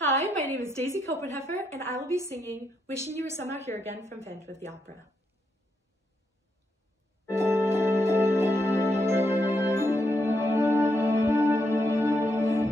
Hi, my name is Daisy Kopenhefer, and I will be singing Wishing You Were Somehow Here Again from Phantom of the Opera.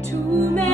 Too many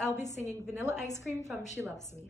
I'll be singing Vanilla Ice Cream from She Loves Me.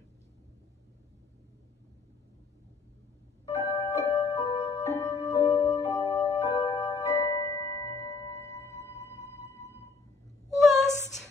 Last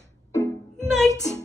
night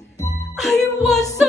I was